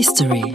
History.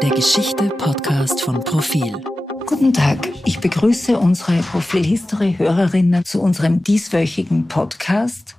Der Geschichte-Podcast von Profil. Guten Tag, ich begrüße unsere Profil History Hörerinnen zu unserem dieswöchigen Podcast.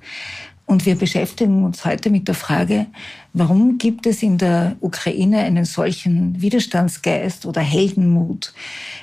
Und wir beschäftigen uns heute mit der Frage, warum gibt es in der Ukraine einen solchen Widerstandsgeist oder Heldenmut?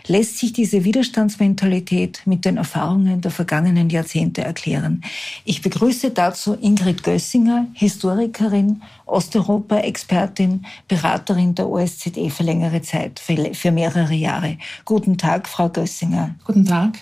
Lässt sich diese Widerstandsmentalität mit den Erfahrungen der vergangenen Jahrzehnte erklären? Ich begrüße dazu Ingrid Gössinger, Historikerin, Osteuropa-Expertin, Beraterin der OSZE für längere Zeit, für mehrere Jahre. Guten Tag, Frau Gössinger. Guten Tag.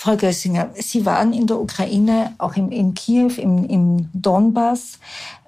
Frau Gössinger, Sie waren in der Ukraine, auch im, in Kiew, im, im Donbass.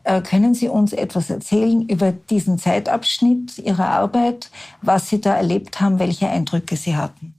Äh, können Sie uns etwas erzählen über diesen Zeitabschnitt Ihrer Arbeit, was Sie da erlebt haben, welche Eindrücke Sie hatten?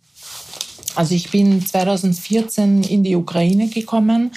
Also ich bin 2014 in die Ukraine gekommen,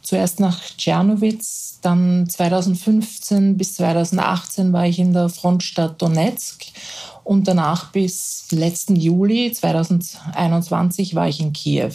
zuerst nach Tschernowitz, dann 2015 bis 2018 war ich in der Frontstadt Donetsk und danach bis letzten Juli 2021 war ich in Kiew.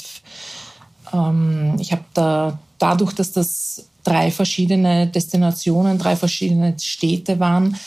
Ähm, ich habe da dadurch, dass das drei verschiedene Destinationen, drei verschiedene Städte waren,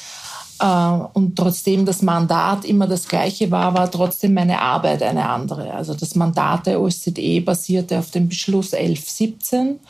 äh, und trotzdem das Mandat immer das gleiche war, war trotzdem meine Arbeit eine andere. Also das Mandat der OSZE basierte auf dem Beschluss 1117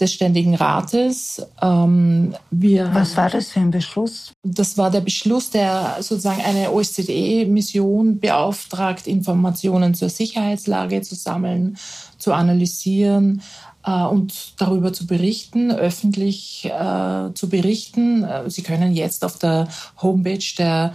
des Ständigen Rates. Ähm, wir, Was war das für ein Beschluss? Das war der Beschluss, der sozusagen eine OSZE-Mission beauftragt, Informationen zur Sicherheitslage zu sammeln, zu analysieren äh, und darüber zu berichten, öffentlich äh, zu berichten. Äh, Sie können jetzt auf der Homepage der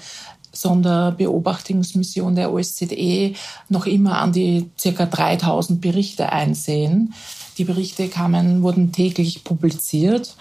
Sonderbeobachtungsmission der OSZE noch immer an die circa 3000 Berichte einsehen. Die Berichte kamen, wurden täglich publiziert.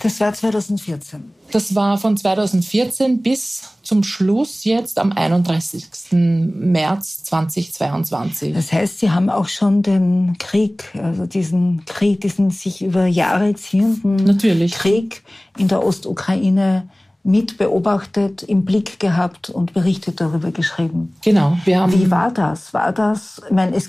Das war 2014. Das war von 2014 bis zum Schluss jetzt am 31. März 2022. Das heißt, Sie haben auch schon den Krieg, also diesen Krieg, diesen sich über Jahre ziehenden Natürlich. Krieg in der Ostukraine mit beobachtet, im Blick gehabt und Berichte darüber geschrieben. Genau. Wir haben Wie war das? War das? Ich meine, es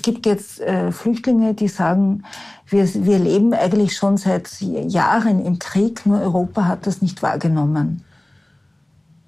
gibt jetzt äh, Flüchtlinge, die sagen, wir, wir leben eigentlich schon seit Jahren im Krieg, nur Europa hat das nicht wahrgenommen.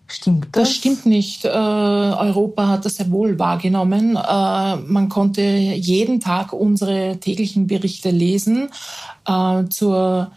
Stimmt das? Das stimmt nicht. Äh, Europa hat das sehr wohl wahrgenommen. Äh, man konnte jeden Tag unsere täglichen Berichte lesen äh, zur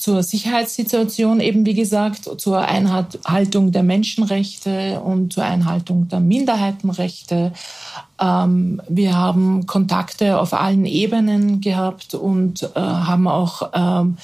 zur Sicherheitssituation eben, wie gesagt, zur Einhaltung der Menschenrechte und zur Einhaltung der Minderheitenrechte. Ähm, wir haben Kontakte auf allen Ebenen gehabt und äh, haben auch, ähm,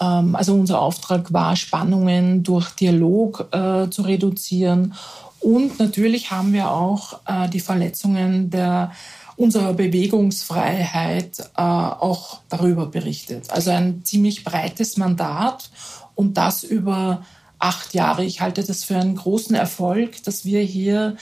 ähm, also unser Auftrag war, Spannungen durch Dialog äh, zu reduzieren. Und natürlich haben wir auch äh, die Verletzungen der unserer Bewegungsfreiheit äh, auch darüber berichtet. Also ein ziemlich breites Mandat und das über acht Jahre. Ich halte das für einen großen Erfolg, dass wir hier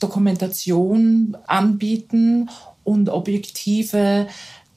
Dokumentation anbieten und objektive,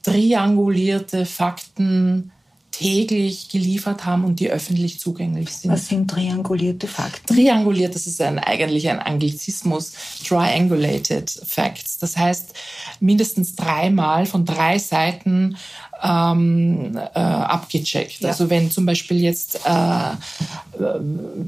triangulierte Fakten täglich geliefert haben und die öffentlich zugänglich sind. Was sind triangulierte Fakten? Trianguliert, das ist ein, eigentlich ein Anglizismus, triangulated facts. Das heißt, mindestens dreimal von drei Seiten ähm, äh, abgecheckt. Ja. Also wenn zum Beispiel jetzt äh,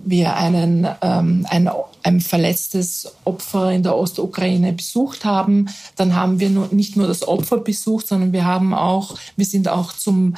wir einen, ähm, ein, ein verletztes Opfer in der Ostukraine besucht haben, dann haben wir nur, nicht nur das Opfer besucht, sondern wir haben auch, wir sind auch zum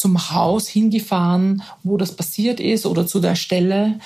zum Haus hingefahren, wo das passiert ist oder zu der Stelle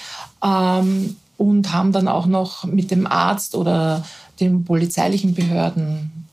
ähm, und haben dann auch noch mit dem Arzt oder den polizeilichen Behörden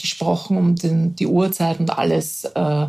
gesprochen, um den, die Uhrzeit und alles äh,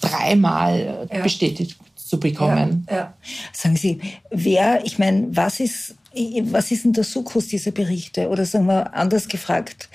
dreimal ja. bestätigt zu bekommen. Ja, ja. Sagen Sie, wer, ich meine, was ist, was ist denn der Sukkus dieser Berichte? Oder sagen wir anders gefragt,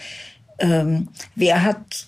ähm, wer hat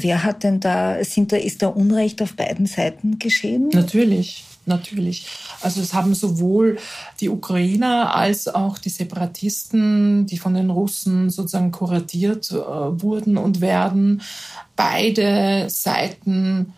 Wer hat denn da, sind da, ist da Unrecht auf beiden Seiten geschehen? Natürlich, natürlich. Also es haben sowohl die Ukrainer als auch die Separatisten, die von den Russen sozusagen kuratiert äh, wurden und werden, beide Seiten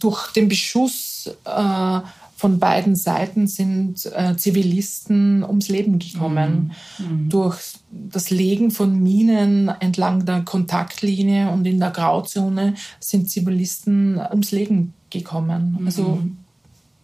durch den Beschuss äh, von beiden Seiten sind äh, Zivilisten ums Leben gekommen. Mhm. mhm. Durch das Legen von Minen entlang der Kontaktlinie und in der Grauzone sind Zivilisten ums Leben gekommen. Mhm. Also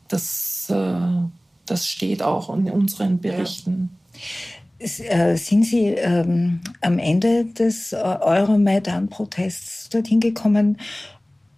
das, äh, das steht auch in unseren Berichten. Ja. Äh, sind Sie ähm, am Ende des Euromaidan-Protests dorthin gekommen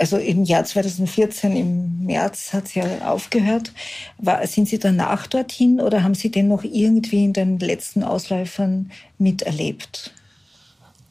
also im Jahr 2014, im März hat es ja aufgehört. War, sind Sie danach dorthin oder haben Sie den noch irgendwie in den letzten Ausläufern miterlebt?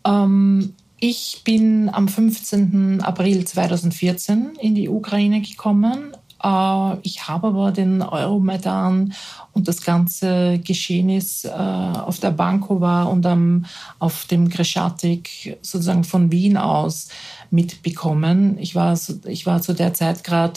Ähm, ich bin am 15. April 2014 in die Ukraine gekommen. Äh, ich habe aber den Euromaidan und das ganze Geschehnis äh, auf der Bankova und am, auf dem Kreschatik sozusagen von Wien aus mitbekommen. Ich war, ich war zu der Zeit gerade,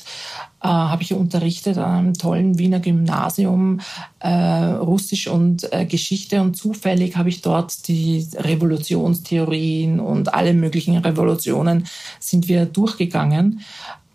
äh, habe ich unterrichtet an einem tollen Wiener Gymnasium äh, Russisch und äh, Geschichte und zufällig habe ich dort die Revolutionstheorien und alle möglichen Revolutionen sind wir durchgegangen.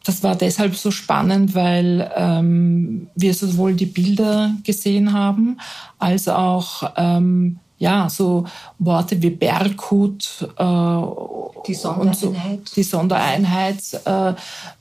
Das war deshalb so spannend, weil ähm, wir sowohl die Bilder gesehen haben, als auch ähm, ja, so Worte wie Berghut, äh, die Sondereinheit, so, die Sondereinheit äh,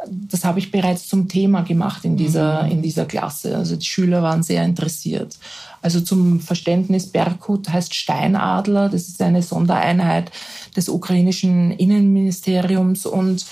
das habe ich bereits zum Thema gemacht in dieser, mhm. in dieser Klasse. Also die Schüler waren sehr interessiert. Also zum Verständnis, Berghut heißt Steinadler, das ist eine Sondereinheit des ukrainischen Innenministeriums und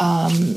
ähm,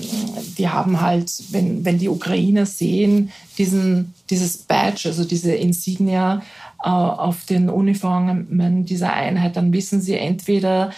die haben halt, wenn, wenn die Ukrainer sehen, diesen, dieses Badge, also diese Insignia, äh, auf den Uniformen dieser Einheit, dann wissen sie entweder,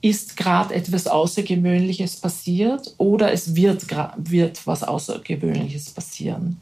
ist gerade etwas Außergewöhnliches passiert oder es wird, wird was Außergewöhnliches passieren.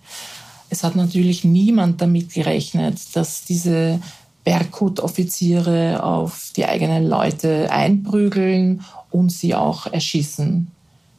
Es hat natürlich niemand damit gerechnet, dass diese Berghut-Offiziere auf die eigenen Leute einprügeln und sie auch erschießen.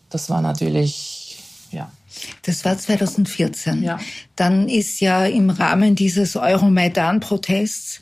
Das war natürlich, ja. Das war 2014. Ja. Dann ist ja im Rahmen dieses Euromaidan-Protests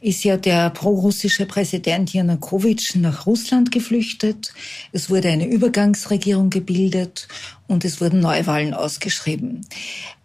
ist ja der prorussische Präsident Janukowitsch nach Russland geflüchtet. Es wurde eine Übergangsregierung gebildet und es wurden Neuwahlen ausgeschrieben.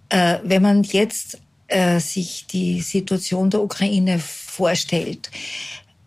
Äh, wenn man jetzt äh, sich die Situation der Ukraine vorstellt,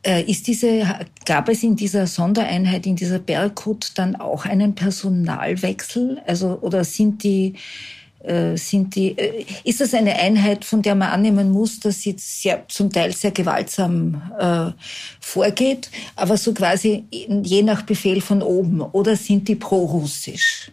äh, ist diese, gab es in dieser Sondereinheit, in dieser Berghut dann auch einen Personalwechsel? Also, oder sind die, äh, sind die, ist das eine Einheit, von der man annehmen muss, dass sie sehr, zum Teil sehr gewaltsam äh, vorgeht, aber so quasi je nach Befehl von oben? Oder sind die pro-russisch?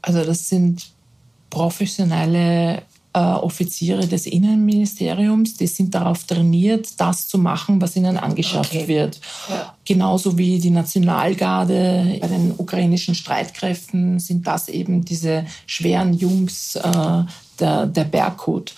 Also das sind professionelle Offiziere des Innenministeriums, die sind darauf trainiert, das zu machen, was ihnen angeschafft okay. wird. Ja. Genauso wie die Nationalgarde bei den ukrainischen Streitkräften sind das eben diese schweren Jungs äh, der, der Berghut.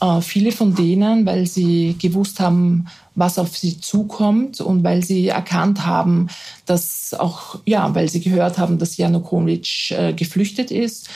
Äh, viele von denen, weil sie gewusst haben, was auf sie zukommt und weil sie erkannt haben, dass auch, ja, weil sie gehört haben, dass Janukowitsch äh, geflüchtet ist,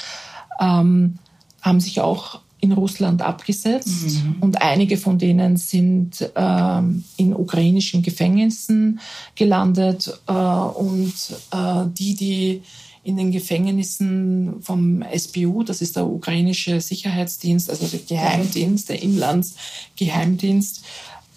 ähm, haben sich auch in Russland abgesetzt mhm. und einige von denen sind ähm, in ukrainischen Gefängnissen gelandet äh, und äh, die, die in den Gefängnissen vom SBU, das ist der ukrainische Sicherheitsdienst, also der Geheimdienst, der Inlandsgeheimdienst,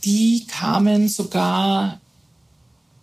die kamen sogar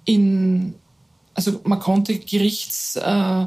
in, also man konnte Gerichts äh,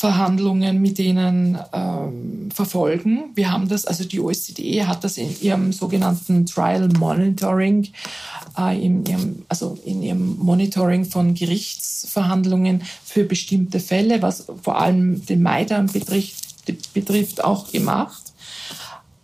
Verhandlungen mit denen ähm, verfolgen. Wir haben das, also die OECD hat das in ihrem sogenannten Trial Monitoring, äh, in ihrem, also in ihrem Monitoring von Gerichtsverhandlungen für bestimmte Fälle, was vor allem den Maidan betrifft, betrifft auch gemacht.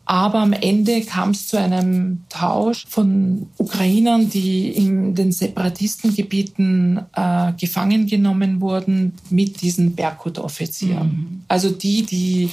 Aber am Ende kam es zu einem Tausch von Ukrainern, die in den Separatistengebieten äh, gefangen genommen wurden, mit diesen Berkut-Offizieren. Mhm. Also die, die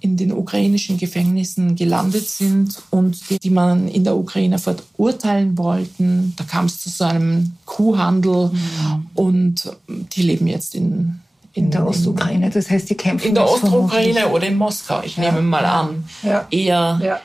in den ukrainischen Gefängnissen gelandet sind und die, die man in der Ukraine verurteilen wollten. Da kam es zu so einem Kuhhandel mhm. und die leben jetzt in in der Ostukraine. Das heißt, die kämpfen in der Ostukraine oder in Moskau. Ich ja. nehme mal an, ja. eher ja.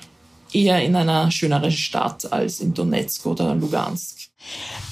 eher in einer schöneren Stadt als in Donetsk oder Lugansk.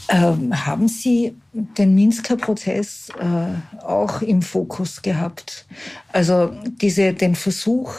Ähm, haben Sie den Minsker Prozess äh, auch im Fokus gehabt? Also diese, den Versuch,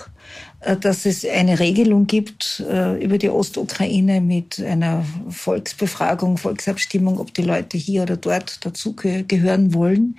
äh, dass es eine Regelung gibt äh, über die Ostukraine mit einer Volksbefragung, Volksabstimmung, ob die Leute hier oder dort dazugehören wollen.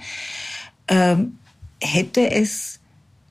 Ähm, hätte es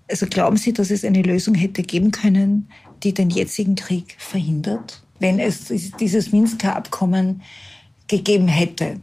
Also glauben Sie, dass es eine Lösung hätte geben können, die den jetzigen Krieg verhindert, wenn es dieses Minsker Abkommen gegeben hätte?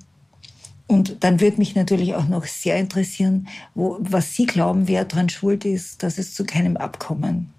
Und dann würde mich natürlich auch noch sehr interessieren, wo, was Sie glauben, wer daran schuld ist, dass es zu keinem Abkommen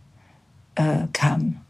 äh, kam.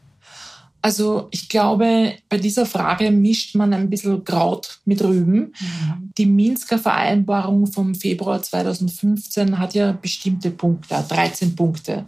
Also ich glaube, bei dieser Frage mischt man ein bisschen Kraut mit Rüben. Mhm. Die Minsker Vereinbarung vom Februar 2015 hat ja bestimmte Punkte, 13 Punkte.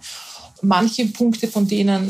Manche Punkte von denen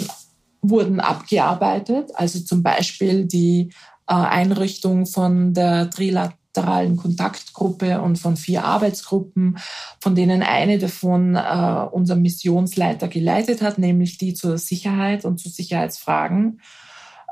wurden abgearbeitet, also zum Beispiel die äh, Einrichtung von der Trilat bilateralen Kontaktgruppe und von vier Arbeitsgruppen, von denen eine davon äh, unser Missionsleiter geleitet hat, nämlich die zur Sicherheit und zu Sicherheitsfragen.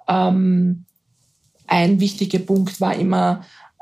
Ähm, ein wichtiger Punkt war immer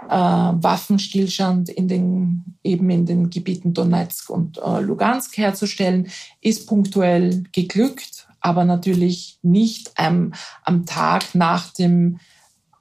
äh, Waffenstillstand in den, eben in den Gebieten Donetsk und äh, Lugansk herzustellen, ist punktuell geglückt, aber natürlich nicht ähm, am Tag nach dem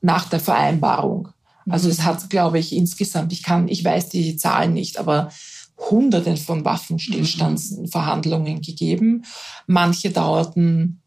nach der Vereinbarung. Also es hat, glaube ich, insgesamt, ich kann, ich weiß die Zahlen nicht, aber Hunderte von Waffenstillstandsverhandlungen gegeben. Manche dauerten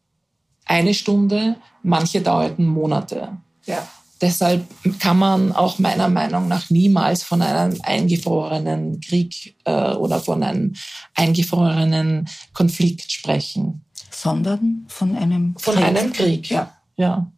eine Stunde, manche dauerten Monate. Ja. Deshalb kann man auch meiner Meinung nach niemals von einem eingefrorenen Krieg äh, oder von einem eingefrorenen Konflikt sprechen. Sondern von einem Krieg. Von einem Krieg, ja. ja.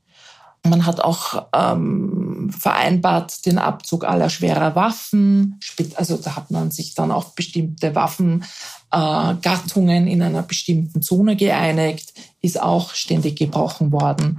Man hat auch ähm, vereinbart den Abzug aller schwerer Waffen. Also da hat man sich dann auf bestimmte Waffengattungen äh, in einer bestimmten Zone geeinigt, ist auch ständig gebrochen worden.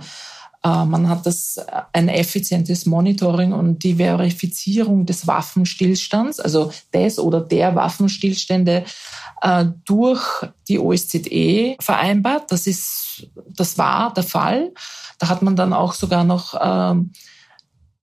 Äh, man hat das äh, ein effizientes Monitoring und die Verifizierung des Waffenstillstands, also des oder der Waffenstillstände äh, durch die OSZE vereinbart. Das ist, das war der Fall. Da hat man dann auch sogar noch ähm,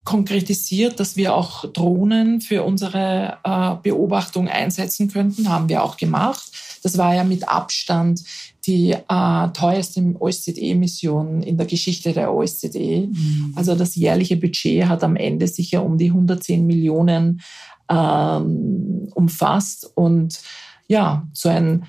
konkretisiert, dass wir auch Drohnen für unsere Beobachtung einsetzen könnten. Haben wir auch gemacht. Das war ja mit Abstand die äh, teuerste OSZE-Mission in der Geschichte der OSZE. Mhm. Also das jährliche Budget hat am Ende sicher um die 110 Millionen ähm, umfasst. Und ja, so ein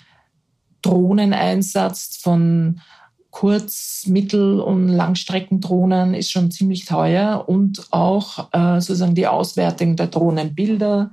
Drohneneinsatz von Kurz-, Mittel- und Langstreckendrohnen ist schon ziemlich teuer und auch äh, sozusagen die Auswertung der Drohnenbilder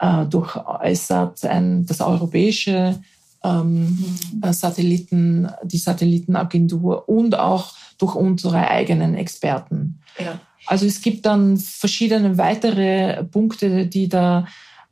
äh, durch ESAT, ein, das europäische ähm, mhm. Satelliten, die Satellitenagentur und auch durch unsere eigenen Experten. Ja. Also es gibt dann verschiedene weitere Punkte, die da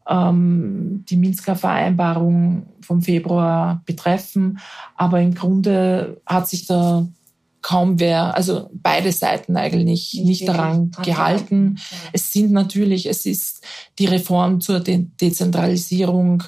ähm, die Minsker Vereinbarung vom Februar betreffen. Aber im Grunde hat sich da kaum wer, also beide Seiten eigentlich nicht, nicht daran gehalten. Es sind natürlich, es ist die Reform zur De Dezentralisierung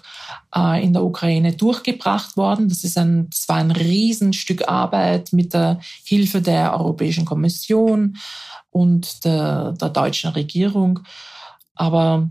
äh, in der Ukraine durchgebracht worden. Das ist ein, das war ein Riesenstück Arbeit mit der Hilfe der Europäischen Kommission und der, der deutschen Regierung. Aber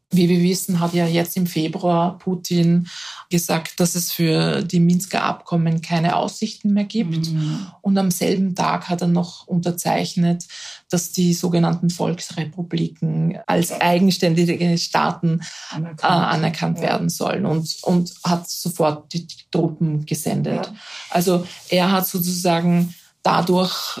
wie wir wissen, hat ja jetzt im Februar Putin gesagt, dass es für die Minsker Abkommen keine Aussichten mehr gibt. Mhm. Und am selben Tag hat er noch unterzeichnet, dass die sogenannten Volksrepubliken als eigenständige Staaten anerkannt, äh, anerkannt ja. werden sollen und, und hat sofort die Truppen gesendet. Ja. Also er hat sozusagen dadurch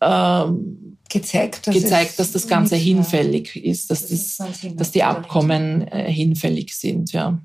ähm, gezeigt, dass, gezeigt, dass das Ganze hinfällig ist, dass, das, dass die Abkommen äh, hinfällig sind. Ja.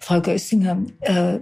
Frau Gössinger, äh,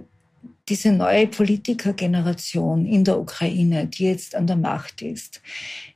diese neue Politikergeneration in der Ukraine, die jetzt an der Macht ist,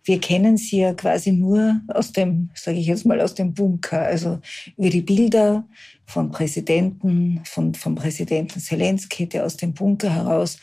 wir kennen sie ja quasi nur aus dem, sage ich jetzt mal, aus dem Bunker, also über die Bilder von Präsidenten, von, vom Präsidenten Zelensky, der aus dem Bunker heraus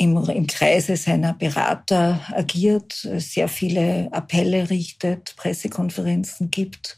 im, im Kreise seiner Berater agiert, sehr viele Appelle richtet, Pressekonferenzen gibt,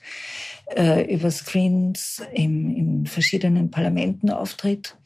äh, über Screens im, in verschiedenen Parlamenten auftritt.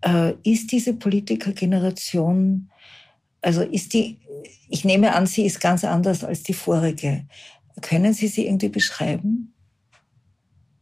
Äh, ist diese Politikergeneration, also ist die, ich nehme an, sie ist ganz anders als die vorige. Können Sie sie irgendwie beschreiben?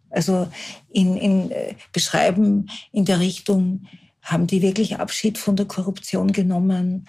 Also in, in, äh, beschreiben in der Richtung, haben die wirklich Abschied von der Korruption genommen?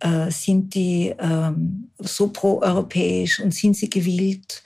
Äh, sind die ähm, so proeuropäisch und sind sie gewillt,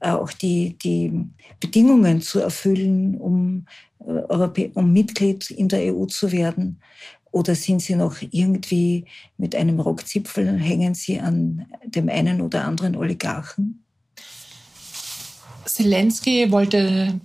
auch die, die Bedingungen zu erfüllen, um, äh, um Mitglied in der EU zu werden? Oder sind Sie noch irgendwie mit einem Rockzipfel, hängen Sie an dem einen oder anderen Oligarchen? Zelensky wollte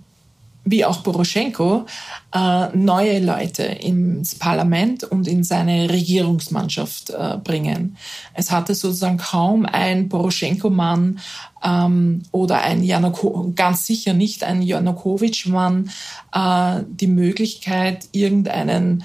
wie auch Poroschenko, äh, neue Leute ins Parlament und in seine Regierungsmannschaft äh, bringen. Es hatte sozusagen kaum ein Poroschenko-Mann ähm, oder ein Janoko ganz sicher nicht ein Janukowitsch-Mann äh, die Möglichkeit, irgendeinen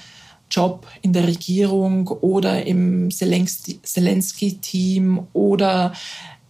Job in der Regierung oder im Zelensky-Team oder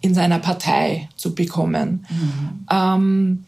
in seiner Partei zu bekommen. Mhm. Ähm,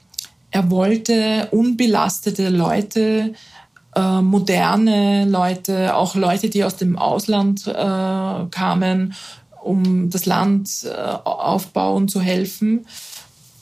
er wollte unbelastete Leute, äh, moderne Leute, auch Leute, die aus dem Ausland äh, kamen, um das Land äh, aufbauen zu helfen.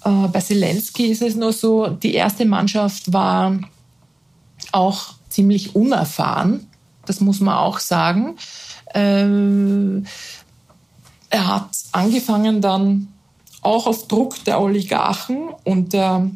Äh, bei Zelensky ist es nur so, die erste Mannschaft war auch ziemlich unerfahren, das muss man auch sagen. Ähm, er hat angefangen dann auch auf Druck der Oligarchen und der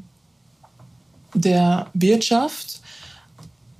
der Wirtschaft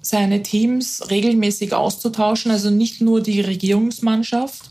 seine Teams regelmäßig auszutauschen, also nicht nur die Regierungsmannschaft.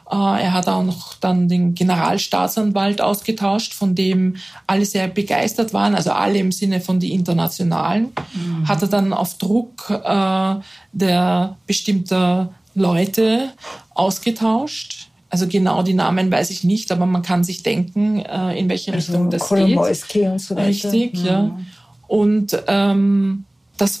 Äh, er hat auch noch dann den Generalstaatsanwalt ausgetauscht, von dem alle sehr begeistert waren, also alle im Sinne von die Internationalen. Mhm. Hat er dann auf Druck äh, der bestimmter Leute ausgetauscht. Also genau die Namen weiß ich nicht, aber man kann sich denken, äh, in welche also Richtung das Kolomoisky geht. Und so weiter. Richtig, mhm. ja. Und ähm, das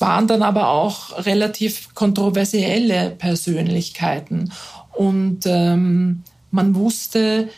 waren dann aber auch relativ kontroversielle Persönlichkeiten. Und ähm, man wusste,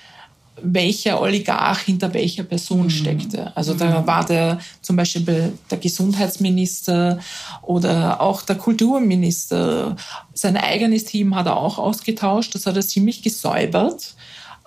welcher Oligarch hinter welcher Person mhm. steckte. Also da mhm. war der zum Beispiel der Gesundheitsminister oder auch der Kulturminister. Sein eigenes Team hat er auch ausgetauscht. Das hat er ziemlich gesäubert.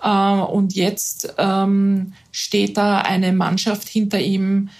Äh, und jetzt ähm, steht da eine Mannschaft hinter ihm,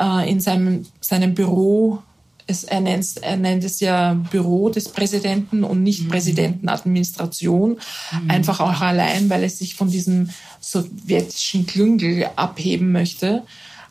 äh, in seinem, seinem Büro, es, er, nennt, er nennt es ja Büro des Präsidenten und nicht mhm. Präsidentenadministration, mhm. einfach auch allein, weil es sich von diesem sowjetischen Klüngel abheben möchte.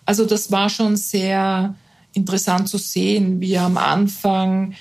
Also das war schon sehr interessant zu sehen, wie am Anfang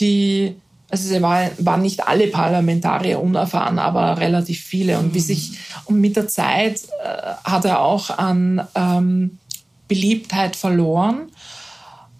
die also es war, waren nicht alle Parlamentarier unerfahren, aber relativ viele. Und wie mhm. sich und mit der Zeit äh, hat er auch an ähm, Beliebtheit verloren.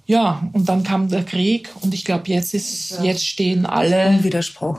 Ja, und dann kam der Krieg und ich glaube, jetzt ist, ja. jetzt stehen alle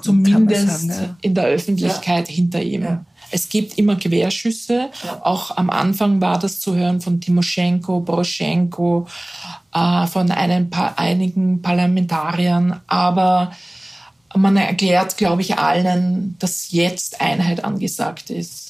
zumindest sagen, ja. in der Öffentlichkeit ja. hinter ihm. Es gibt immer Querschüsse. Auch am Anfang war das zu hören von Timoschenko, Poroschenko, äh, von einen, einigen Parlamentariern. Aber man erklärt, glaube ich, allen, dass jetzt Einheit angesagt ist.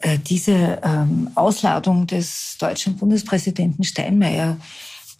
Äh, diese ähm, Ausladung des deutschen Bundespräsidenten Steinmeier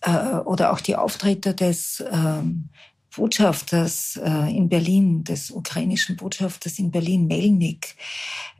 äh, oder auch die Auftritte des ähm, Botschafters äh, in Berlin, des ukrainischen Botschafters in Berlin, Melnik,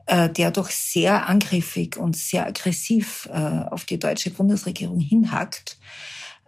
der doch sehr angriffig und sehr aggressiv auf die deutsche Bundesregierung hinhackt.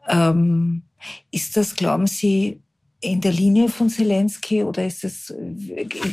Ähm, ist das, glauben Sie, in der Linie von Zelensky oder ist es,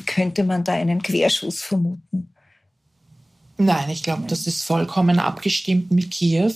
könnte man da einen Querschuss vermuten? Nein, ich glaube, das ist vollkommen abgestimmt mit Kiew.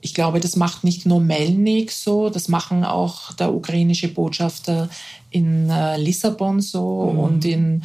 Ich glaube, das macht nicht nur Melnik so, das machen auch der ukrainische Botschafter in äh, Lissabon so mhm. und in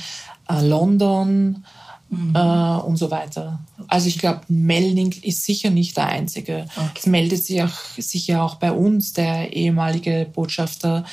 äh, London mhm. äh, und so weiter. Also ich glaube, Melnik ist sicher nicht der Einzige. Okay. Es meldet sich auch, sicher auch bei uns der ehemalige Botschafter,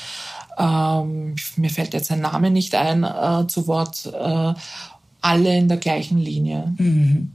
ähm, mir fällt jetzt sein Name nicht ein, äh, zu Wort äh, alle in der gleichen Linie. Mhm.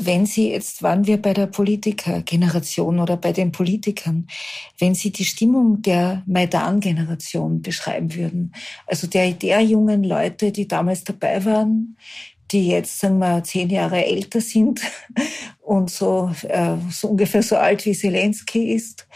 Wenn Sie, jetzt waren wir bei der Politikergeneration oder bei den Politikern, wenn Sie die Stimmung der Maidan-Generation beschreiben würden, also der, der jungen Leute, die damals dabei waren, die jetzt, sagen wir, zehn Jahre älter sind und so, äh, so ungefähr so alt wie Zelensky ist,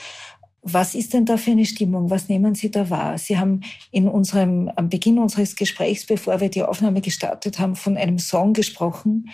was ist denn da für eine Stimmung? Was nehmen Sie da wahr? Sie haben in unserem, am Beginn unseres Gesprächs, bevor wir die Aufnahme gestartet haben, von einem Song gesprochen,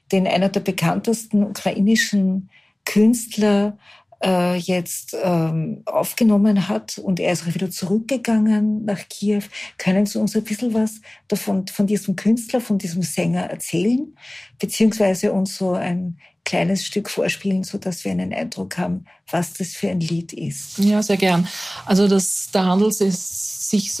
den einer der bekanntesten ukrainischen Künstler äh, jetzt ähm, aufgenommen hat und er ist auch wieder zurückgegangen nach Kiew. Können Sie uns ein bisschen was davon, von diesem Künstler, von diesem Sänger erzählen? Beziehungsweise uns so ein kleines Stück vorspielen, so dass wir einen Eindruck haben, was das für ein Lied ist? Ja, sehr gern. Also das, da handelt es sich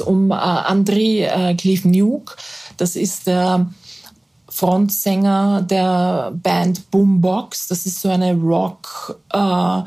um äh, André äh, Cleave-Nuke. Das ist der Frontsänger der Band Boombox. Das ist so eine Rock, äh,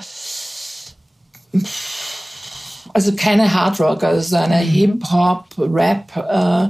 also keine Hard Rock, also eine mhm. Hip-Hop, Rap, äh,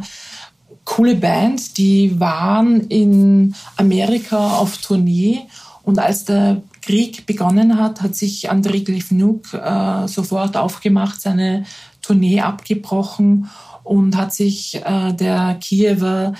coole Band. Die waren in Amerika auf Tournee und als der Krieg begonnen hat, hat sich Andrei Glifnuk äh, sofort aufgemacht, seine Tournee abgebrochen und hat sich äh, der Kiewer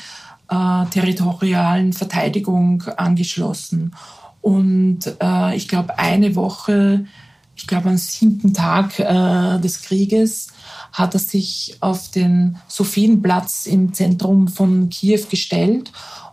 äh, territorialen Verteidigung angeschlossen. Und äh, ich glaube, eine Woche, ich glaube am siebten Tag äh, des Krieges, hat er sich auf den Sophienplatz im Zentrum von Kiew gestellt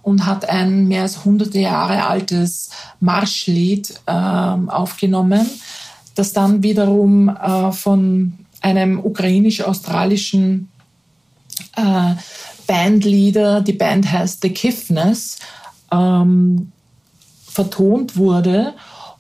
und hat ein mehr als hunderte Jahre altes Marschlied äh, aufgenommen, das dann wiederum äh, von einem ukrainisch-australischen äh, Bandleader, die Band heißt The Kiffness, ähm, vertont wurde.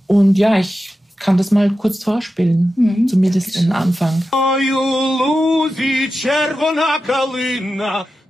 Und ja, ich kann das mal kurz vorspielen, mhm. zumindest den Anfang.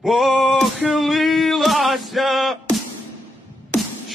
похилилася,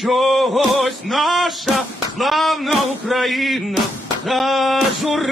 чогось наша славна Україна зажурилася,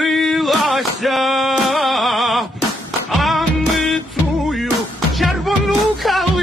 а ми тую червону калину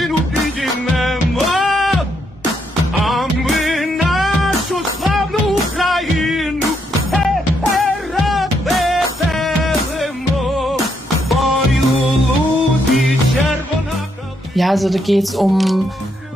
Ja, also da geht es um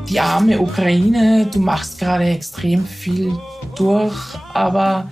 die arme Ukraine. Du machst gerade extrem viel durch, aber,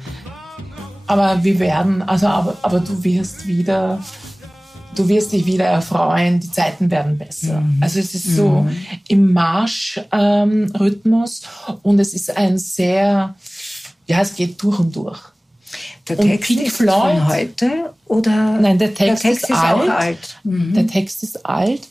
aber wir werden, also aber, aber du wirst wieder, du wirst dich wieder erfreuen, die Zeiten werden besser. Mhm. Also es ist so mhm. im Marschrhythmus ähm, und es ist ein sehr, ja, es geht durch und durch. Der Text Pink ist Floyd, von heute oder? Nein, der Text, der Text ist, ist, alt. alt. Mhm. Der Text ist alt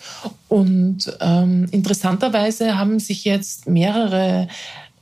und ähm, interessanterweise haben sich jetzt mehrere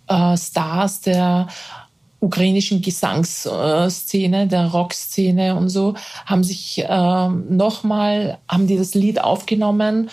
äh, Stars der ukrainischen Gesangsszene, der Rockszene und so, haben sich äh, nochmal, haben die das Lied aufgenommen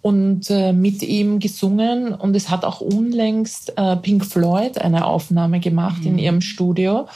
und äh, mit ihm gesungen. Und es hat auch unlängst äh, Pink Floyd eine Aufnahme gemacht mhm. in ihrem Studio.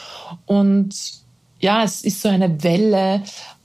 Und ja, es ist so eine Welle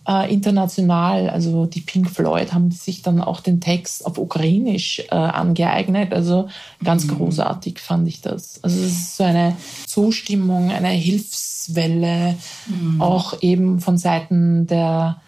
äh, international. Also die Pink Floyd haben sich dann auch den Text auf Ukrainisch äh, angeeignet. Also ganz mhm. großartig fand ich das. Also es ist so eine Zustimmung, eine Hilfswelle, mhm. auch eben von Seiten der,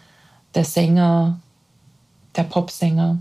der Sänger, der Popsänger.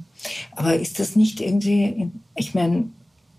Aber ist das nicht irgendwie, ich meine,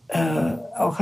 äh, auch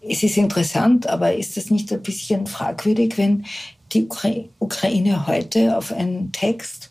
es ist interessant, aber ist das nicht ein bisschen fragwürdig, wenn die Ukra Ukraine heute auf einen Text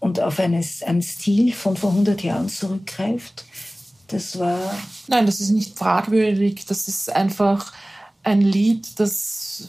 und auf eines, einen Stil von vor 100 Jahren zurückgreift? Das war. Nein, das ist nicht fragwürdig. Das ist einfach ein Lied, das,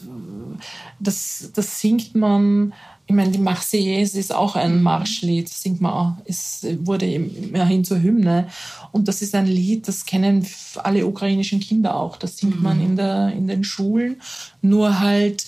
das, das singt man ich meine, die Marseillaise ist auch ein mhm. Marschlied, singt man auch, es wurde immerhin zur Hymne. Und das ist ein Lied, das kennen alle ukrainischen Kinder auch. Das singt mhm. man in, der, in den Schulen. Nur halt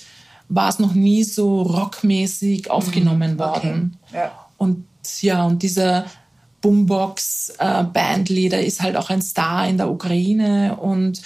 war es noch nie so rockmäßig mhm. aufgenommen mhm. worden. Okay. Ja. Und ja, und dieser Boombox-Bandleader äh, ist halt auch ein Star in der Ukraine und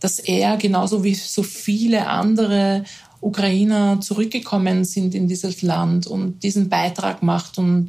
dass er genauso wie so viele andere Ukrainer zurückgekommen sind in dieses Land und diesen Beitrag macht und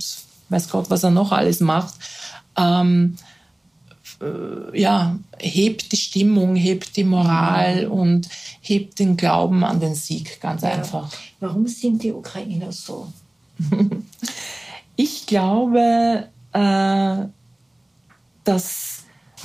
weiß Gott, was er noch alles macht, ähm, äh, ja, hebt die Stimmung, hebt die Moral und hebt den Glauben an den Sieg, ganz ja. einfach. Warum sind die Ukrainer so? ich glaube, äh, dass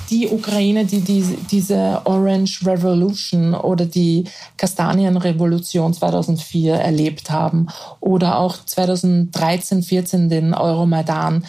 die Ukraine, die diese, diese Orange Revolution oder die Kastanienrevolution 2004 erlebt haben oder auch 2013, 14 den Euromaidan,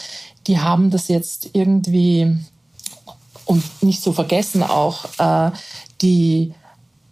die haben das jetzt irgendwie und nicht zu vergessen auch äh, die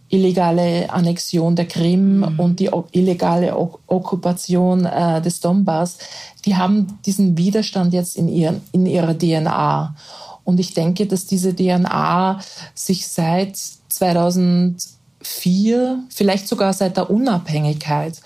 illegale Annexion der Krim mhm. und die illegale Okkupation äh, des Donbass, die haben diesen Widerstand jetzt in, ihren, in ihrer DNA. Und ich denke, dass diese DNA sich seit 2014 2004, vielleicht sogar seit der Unabhängigkeit,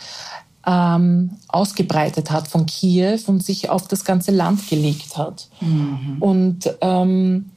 ähm, ausgebreitet hat von Kiew und sich auf das ganze Land gelegt hat. Mhm. Und ähm,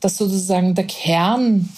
dass sozusagen der Kern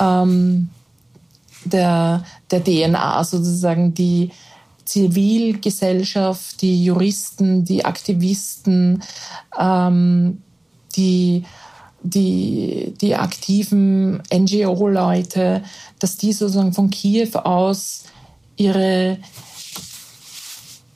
ähm, der, der DNA, sozusagen die Zivilgesellschaft, die Juristen, die Aktivisten, ähm, die, die, die aktiven NGO-Leute, dass die sozusagen von Kiew aus ihre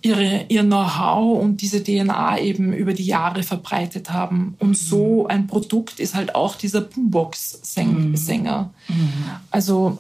ihre, ihr Know-how und diese DNA eben über die Jahre verbreitet haben. Und mhm. so ein Produkt ist halt auch dieser Boombox-Sänger. Mhm. Also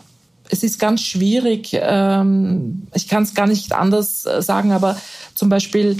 es ist ganz schwierig, ähm, ich kann es gar nicht anders äh, sagen, aber zum Beispiel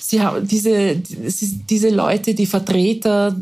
sie haben diese, diese Leute, die Vertreter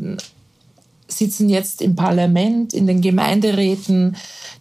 sitzen jetzt im Parlament, in den Gemeinderäten,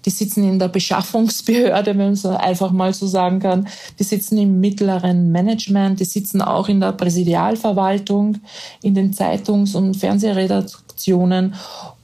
die sitzen in der Beschaffungsbehörde, wenn man es einfach mal so sagen kann, die sitzen im mittleren Management, die sitzen auch in der Präsidialverwaltung, in den Zeitungs- und Fernsehredaktionen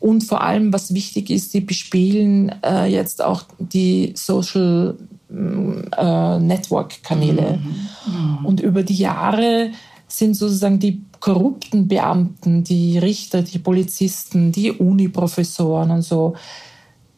und vor allem, was wichtig ist, die bespielen äh, jetzt auch die Social äh, Network-Kanäle. Mhm. Mhm. Und über die Jahre sind sozusagen die korrupten Beamten, die Richter, die Polizisten, die Uniprofessoren und so,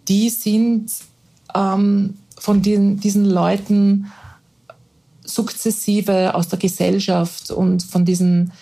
die sind ähm, von den, diesen Leuten sukzessive aus der Gesellschaft und von diesen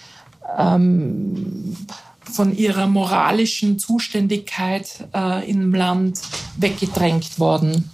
ähm, von ihrer moralischen Zuständigkeit äh, im Land weggedrängt worden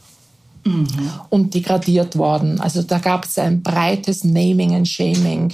mhm. und degradiert worden. Also da gab es ein breites Naming and Shaming.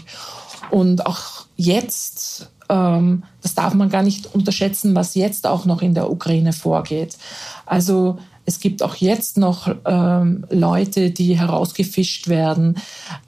Und auch jetzt, ähm, das darf man gar nicht unterschätzen, was jetzt auch noch in der Ukraine vorgeht. Also es gibt auch jetzt noch ähm, Leute, die herausgefischt werden.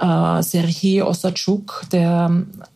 Äh, Serhii Ossadchuk, der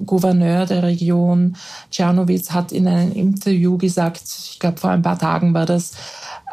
Gouverneur der Region Tschernowitz, hat in einem Interview gesagt, ich glaube vor ein paar Tagen war das,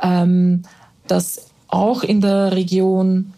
ähm, dass auch in der Region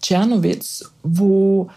Tschernowitz, wo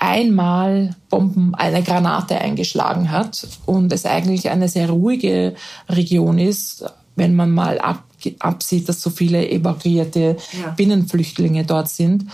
einmal Bomben, eine Granate eingeschlagen hat und es eigentlich eine sehr ruhige Region ist, wenn man mal ab, absieht, dass so viele evakuierte ja. Binnenflüchtlinge dort sind.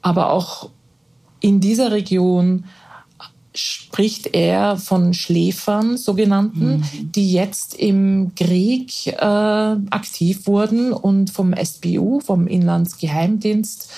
Aber auch in dieser Region spricht er von Schläfern, sogenannten, mhm. die jetzt im Krieg äh, aktiv wurden und vom SBU, vom Inlandsgeheimdienst,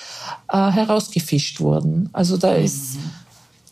äh, herausgefischt wurden. Also da mhm. ist,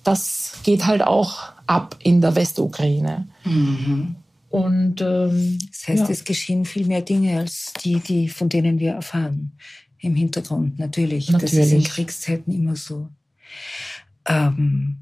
das geht halt auch ab in der Westukraine. Mhm. Und ähm, das heißt, ja. es geschehen viel mehr Dinge als die, die von denen wir erfahren im Hintergrund. Natürlich, Natürlich. das ist in Kriegszeiten immer so. Ähm,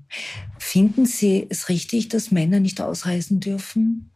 finden Sie es richtig, dass Männer nicht ausreisen dürfen?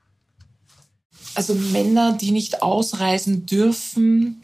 Also Männer, die nicht ausreisen dürfen,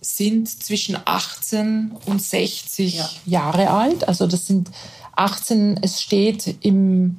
sind zwischen 18 und 60 ja. Jahre alt. Also das sind 18, es steht im,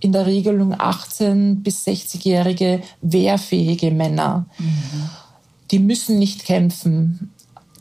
in der Regelung 18 bis 60-jährige wehrfähige Männer. Mhm. Die müssen nicht kämpfen.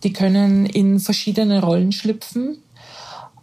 Die können in verschiedene Rollen schlüpfen.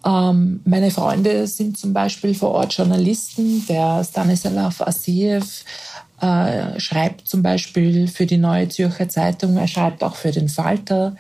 Ähm, meine Freunde sind zum Beispiel vor Ort Journalisten. Der Stanislav Asiev äh, schreibt zum Beispiel für die Neue Zürcher Zeitung, er schreibt auch für den Falter.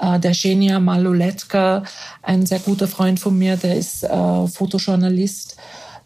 Äh, der Genia Maluletka, ein sehr guter Freund von mir, der ist äh, Fotojournalist,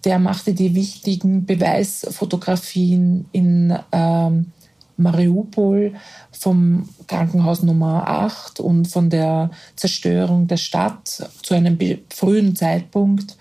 der machte die wichtigen Beweisfotografien in ähm, Mariupol vom Krankenhaus Nummer 8 und von der Zerstörung der Stadt zu einem frühen Zeitpunkt.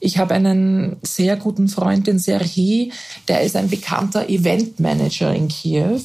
Ich habe einen sehr guten Freund, den Serhii, der ist ein bekannter Eventmanager in Kiew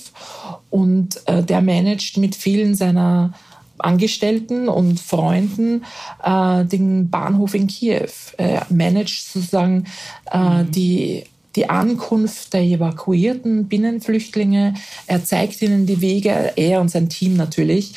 und äh, der managt mit vielen seiner Angestellten und Freunden äh, den Bahnhof in Kiew. Er managt sozusagen äh, mhm. die die Ankunft der evakuierten Binnenflüchtlinge. Er zeigt ihnen die Wege, er und sein Team natürlich.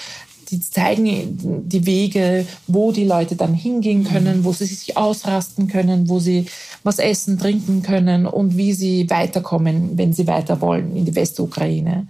Die zeigen die Wege, wo die Leute dann hingehen können, wo sie sich ausrasten können, wo sie was essen, trinken können und wie sie weiterkommen, wenn sie weiter wollen in die Westukraine.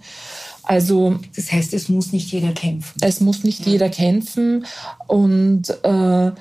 Also das heißt, es muss nicht jeder kämpfen. Es muss nicht ja. jeder kämpfen und äh,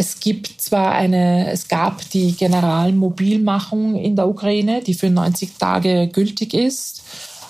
es gibt zwar eine, es gab die Generalmobilmachung in der Ukraine, die für 90 Tage gültig ist,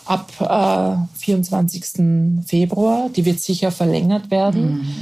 ab äh, 24. Februar. Die wird sicher verlängert werden. Mhm.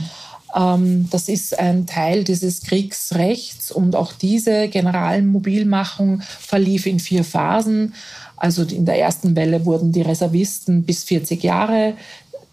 Ähm, das ist ein Teil dieses Kriegsrechts und auch diese Generalmobilmachung verlief in vier Phasen. Also in der ersten Welle wurden die Reservisten bis 40 Jahre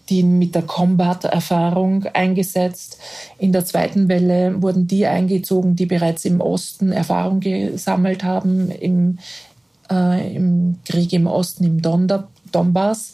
die mit der Combat-Erfahrung eingesetzt. In der zweiten Welle wurden die eingezogen, die bereits im Osten Erfahrung gesammelt haben, im, äh, im Krieg im Osten, im Donbass.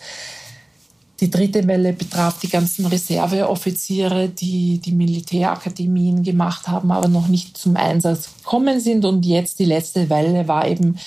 Die dritte Welle betraf die ganzen Reserveoffiziere, die die Militärakademien gemacht haben, aber noch nicht zum Einsatz gekommen sind. Und jetzt die letzte Welle war eben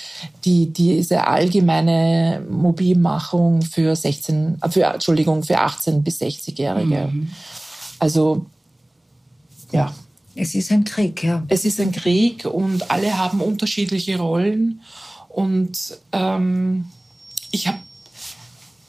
die, diese allgemeine Mobilmachung für 16, für, Entschuldigung, für 18 bis 60-Jährige. Mhm. Also, ja. Es ist ein Krieg, ja. Es ist ein Krieg und alle haben unterschiedliche Rollen. Und ähm, ich habe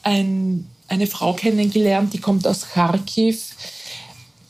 ein eine Frau kennengelernt, die kommt aus Kharkiv.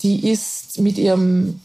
Die ist mit ihrem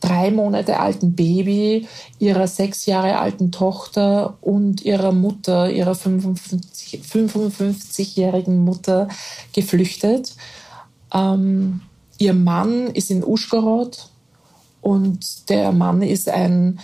drei Monate alten Baby, ihrer sechs Jahre alten Tochter und ihrer Mutter, ihrer 55-jährigen Mutter geflüchtet. Ähm, ihr Mann ist in Uschgorod und der Mann ist ein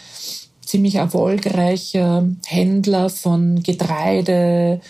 ziemlich erfolgreicher Händler von Getreide,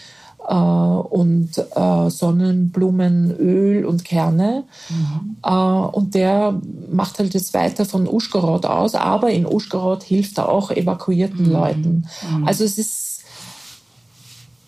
und äh, Sonnenblumenöl und Kerne. Mhm. Äh, und der macht halt jetzt weiter von Uschgorod aus, aber in Uschgorod hilft er auch evakuierten mhm. Leuten. Mhm. Also es ist,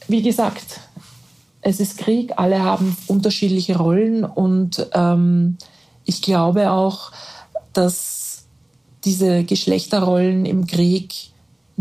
wie gesagt, es ist Krieg, alle haben unterschiedliche Rollen und ähm, ich glaube auch, dass diese Geschlechterrollen im Krieg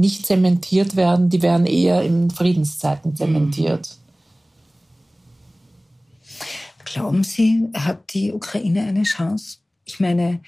nicht zementiert werden, die werden eher in Friedenszeiten zementiert. Glauben Sie, hat die Ukraine eine Chance? Ich meine,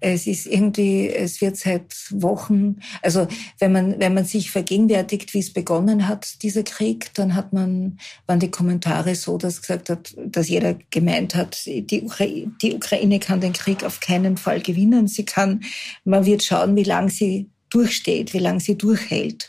es ist irgendwie, es wird seit Wochen, also wenn man, wenn man sich vergegenwärtigt, wie es begonnen hat, dieser Krieg, dann hat man, waren die Kommentare so, dass gesagt hat, dass jeder gemeint hat, die, Ukraine, die Ukraine kann den Krieg auf keinen Fall gewinnen. Sie kann, man wird schauen, wie lange sie durchsteht, wie lange sie durchhält.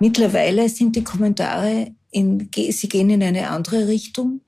Mittlerweile sind die Kommentare, in, sie gehen in eine andere Richtung,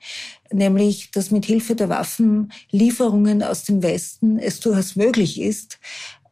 nämlich, dass mit Hilfe der Waffenlieferungen aus dem Westen es durchaus möglich ist,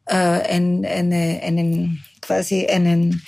äh, ein, eine, einen, quasi einen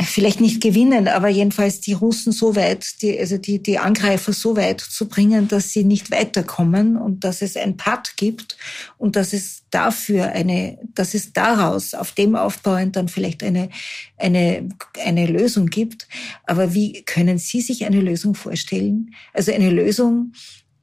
vielleicht nicht gewinnen, aber jedenfalls die Russen so weit, die, also die, die Angreifer so weit zu bringen, dass sie nicht weiterkommen und dass es ein Patt gibt und dass es dafür eine, dass es daraus auf dem aufbauend dann vielleicht eine, eine, eine Lösung gibt. Aber wie können Sie sich eine Lösung vorstellen? Also eine Lösung,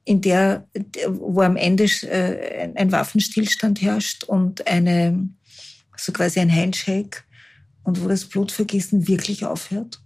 in der, wo am Ende äh, ein Waffenstillstand herrscht und eine, so quasi ein Handshake und wo das Blutvergießen wirklich aufhört?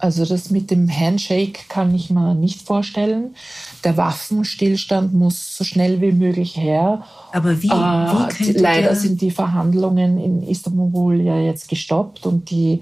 Also das mit dem Handshake kann ich mir nicht vorstellen. Der Waffenstillstand muss so schnell wie möglich her. Aber wie? wie äh, leider sind die Verhandlungen in Istanbul ja jetzt gestoppt und die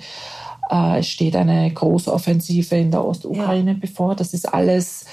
äh, steht eine große Offensive in der Ostukraine ja. bevor. Das ist alles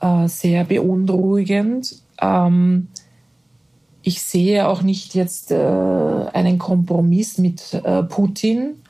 äh, sehr beunruhigend. Ähm, ich sehe auch nicht jetzt äh, einen Kompromiss mit äh, Putin,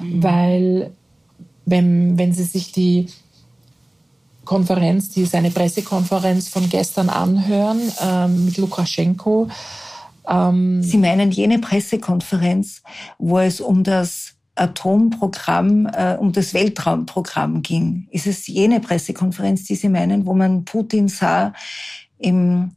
mhm. weil wenn, wenn Sie sich die Konferenz, die seine Pressekonferenz von gestern anhören äh, mit Lukaschenko. Ähm Sie meinen jene Pressekonferenz, wo es um das Atomprogramm, äh, um das Weltraumprogramm ging. Ist es jene Pressekonferenz, die Sie meinen, wo man Putin sah im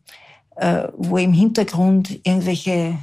wo im Hintergrund irgendwelche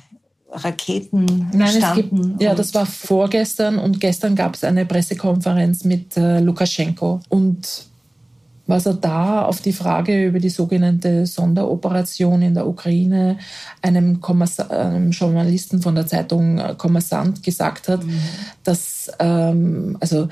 Raketen Nein, standen. Es gibt, ja, das war vorgestern und gestern gab es eine Pressekonferenz mit äh, Lukaschenko und was er da auf die Frage über die sogenannte Sonderoperation in der Ukraine einem, einem Journalisten von der Zeitung äh, Kommersant gesagt hat, mhm. dass ähm, also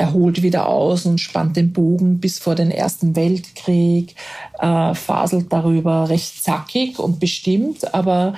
er holt wieder aus und spannt den Bogen bis vor den Ersten Weltkrieg, äh, faselt darüber recht zackig und bestimmt, aber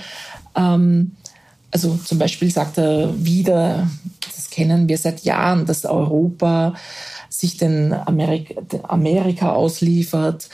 ähm, also zum Beispiel sagt er wieder, das kennen wir seit Jahren, dass Europa sich den Amerika, Amerika ausliefert.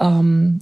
Ähm,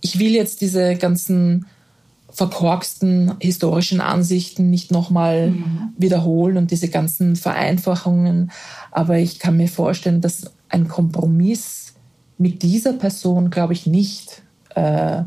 ich will jetzt diese ganzen verkorksten historischen Ansichten nicht nochmal mhm. wiederholen und diese ganzen Vereinfachungen. Aber ich kann mir vorstellen, dass ein Kompromiss mit dieser Person, glaube ich, nicht äh,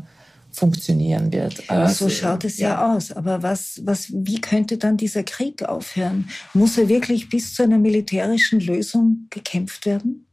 funktionieren wird. Also, so schaut es ja, ja, aus. Aber was, was, wie könnte dann dieser Krieg aufhören? Muss er wirklich bis zu einer militärischen Lösung gekämpft werden?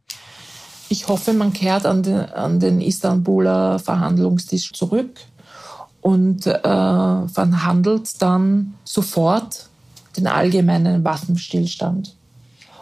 Ich hoffe, man kehrt an den, an den Istanbuler Verhandlungstisch zurück und äh, verhandelt dann sofort den allgemeinen Waffenstillstand.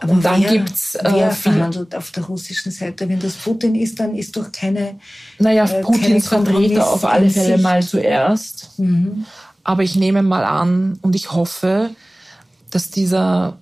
Aber und dann gibt es. Äh, wer verhandelt auf der russischen Seite? Wenn das Putin ist, dann ist doch keine. Naja, äh, Putins Vertreter auf alle Fälle Sicht. mal zuerst. Mhm. Aber ich nehme mal an und ich hoffe, dass dieser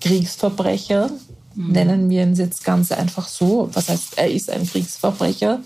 Kriegsverbrecher, mhm. nennen wir ihn jetzt ganz einfach so, was heißt, er ist ein Kriegsverbrecher,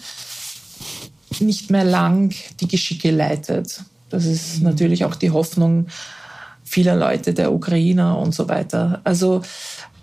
nicht mehr lang die Geschicke leitet. Das ist mhm. natürlich auch die Hoffnung vieler Leute, der Ukrainer und so weiter. Also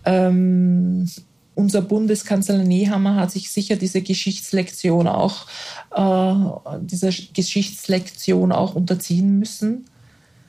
ähm, unser Bundeskanzler Nehammer hat sich sicher diese Geschichtslektion auch, äh, dieser Geschichtslektion auch unterziehen müssen.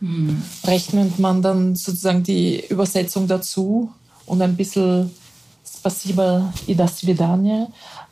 Mhm. Rechnet man dann sozusagen die Übersetzung dazu und ein bisschen Spasiba i das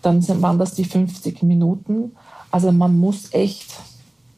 dann waren das die 50 Minuten. Also man muss echt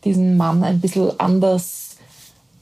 diesen Mann ein bisschen anders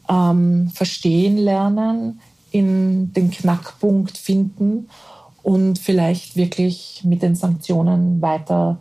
ähm, verstehen lernen, in den Knackpunkt finden und vielleicht wirklich mit den Sanktionen weiter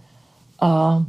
äh,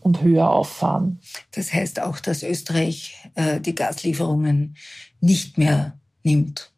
und höher auffahren. Das heißt auch, dass Österreich äh, die Gaslieferungen nicht mehr nimmt.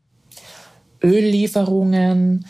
Öllieferungen,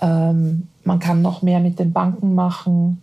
ähm, man kann noch mehr mit den Banken machen.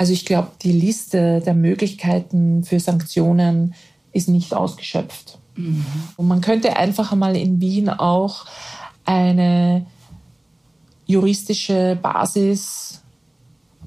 Also ich glaube, die Liste der Möglichkeiten für Sanktionen ist nicht ausgeschöpft. Mhm. Und man könnte einfach einmal in Wien auch eine juristische Basis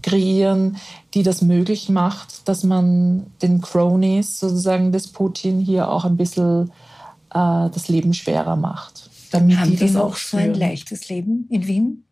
kreieren, die das möglich macht, dass man den Cronies sozusagen des Putin hier auch ein bisschen äh, das Leben schwerer macht. Damit Haben die, das auch so ein leichtes Leben in Wien?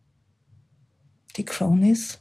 Die Cronies?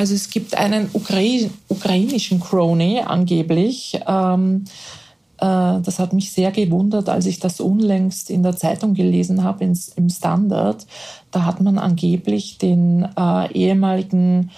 Also es gibt einen Ukrai ukrainischen Crony angeblich. Ähm, äh, das hat mich sehr gewundert, als ich das unlängst in der Zeitung gelesen habe, ins, im Standard. Da hat man angeblich den äh, ehemaligen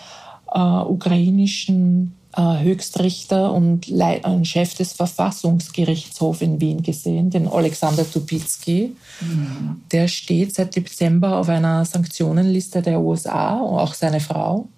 äh, ukrainischen äh, Höchstrichter und Le äh, Chef des Verfassungsgerichtshofs in Wien gesehen, den Alexander Tupitsky. Mhm. Der steht seit Dezember auf einer Sanktionenliste der USA, auch seine Frau.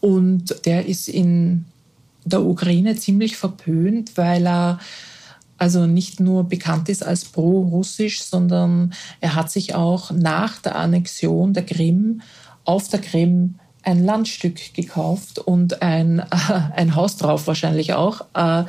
Und der ist in der Ukraine ziemlich verpönt, weil er also nicht nur bekannt ist als pro-russisch, sondern er hat sich auch nach der Annexion der Krim auf der Krim ein Landstück gekauft und ein, äh, ein Haus drauf wahrscheinlich auch. Äh,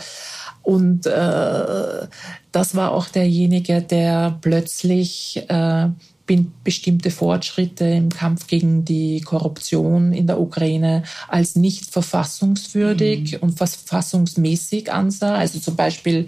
und äh, das war auch derjenige, der plötzlich äh, bestimmte Fortschritte im Kampf gegen die Korruption in der Ukraine als nicht verfassungswürdig mhm. und verfassungsmäßig ansah. Also zum Beispiel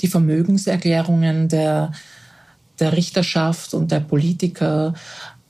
die Vermögenserklärungen der, der Richterschaft und der Politiker,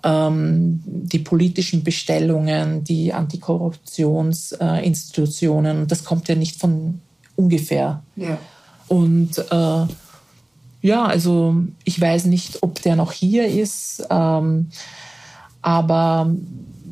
ähm, die politischen Bestellungen, die Antikorruptionsinstitutionen. das kommt ja nicht von ungefähr. Ja. Und äh, ja, also ich weiß nicht, ob der noch hier ist, ähm, aber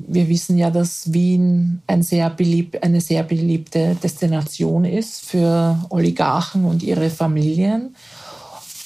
wir wissen ja, dass Wien ein sehr beliebt, eine sehr beliebte Destination ist für Oligarchen und ihre Familien.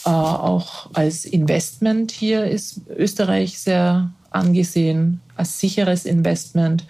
Äh, auch als Investment hier ist Österreich sehr angesehen, als sicheres Investment,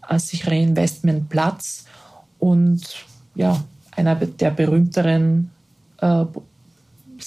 als sicherer Investmentplatz und ja, einer der berühmteren äh,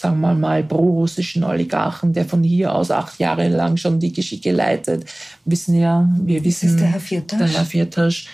sagen wir mal, pro-russischen Oligarchen, der von hier aus acht Jahre lang schon die Geschicke leitet. Wissen ja, wir wissen. Das ist der Herr Viertasch. Der Herr Viertasch,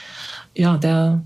ja, der,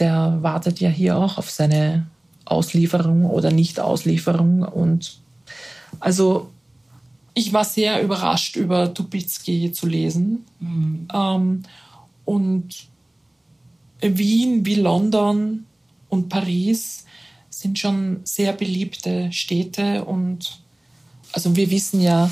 der wartet ja hier auch auf seine Auslieferung oder Nicht-Auslieferung. Und also ich war sehr überrascht über Tupitsky zu lesen. Mhm. Ähm, und Wien wie London und Paris sind schon sehr beliebte Städte und also wir wissen ja,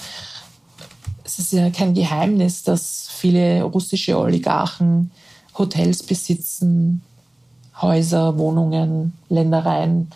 es ist ja kein Geheimnis, dass viele russische Oligarchen Hotels besitzen, Häuser, Wohnungen, Ländereien,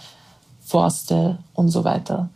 Forste und so weiter.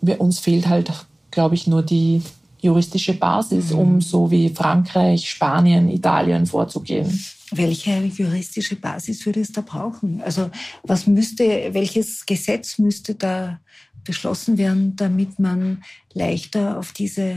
Wir, uns fehlt halt, glaube ich, nur die juristische Basis, um mhm. so wie Frankreich, Spanien, Italien vorzugehen. Welche juristische Basis würde es da brauchen? Also was müsste, welches Gesetz müsste da beschlossen werden, damit man leichter auf diese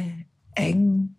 Eigen,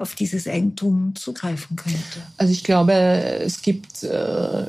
auf dieses Eigentum zugreifen könnte? Also ich glaube, es gibt, äh,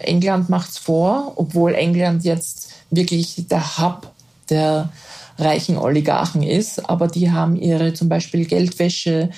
England es vor, obwohl England jetzt wirklich der Hub der reichen Oligarchen ist, aber die haben ihre zum Beispiel Geldwäsche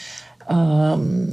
ähm,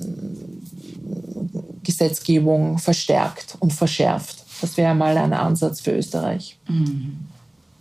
Gesetzgebung verstärkt und verschärft. Das wäre mal ein Ansatz für Österreich. Mhm.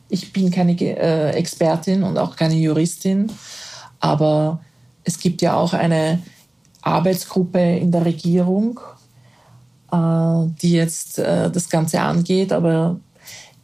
Ich bin keine äh, Expertin und auch keine Juristin, aber es gibt ja auch eine Arbeitsgruppe in der Regierung, äh, die jetzt äh, das Ganze angeht, aber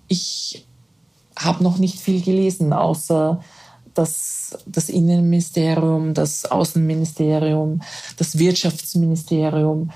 ich habe noch nicht viel gelesen, außer dass das Innenministerium, das Außenministerium, das Wirtschaftsministerium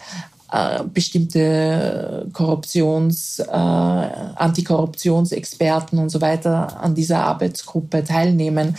äh, bestimmte Korruptions, äh, Antikorruptionsexperten und so weiter an dieser Arbeitsgruppe teilnehmen.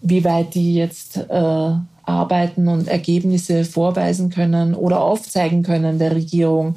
Wie weit die jetzt äh, arbeiten und Ergebnisse vorweisen können oder aufzeigen können der Regierung,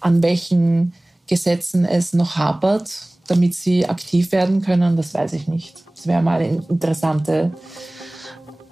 an welchen Gesetzen es noch hapert, damit sie aktiv werden können, das weiß ich nicht. Das wäre mal eine interessante,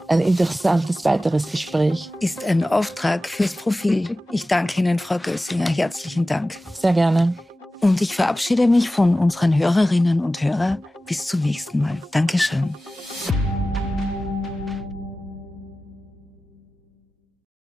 ein interessantes weiteres Gespräch. Ist ein Auftrag fürs Profil. Ich danke Ihnen, Frau Gössinger. Herzlichen Dank. Sehr gerne. Und ich verabschiede mich von unseren Hörerinnen und Hörern. Bis zum nächsten Mal. Dankeschön.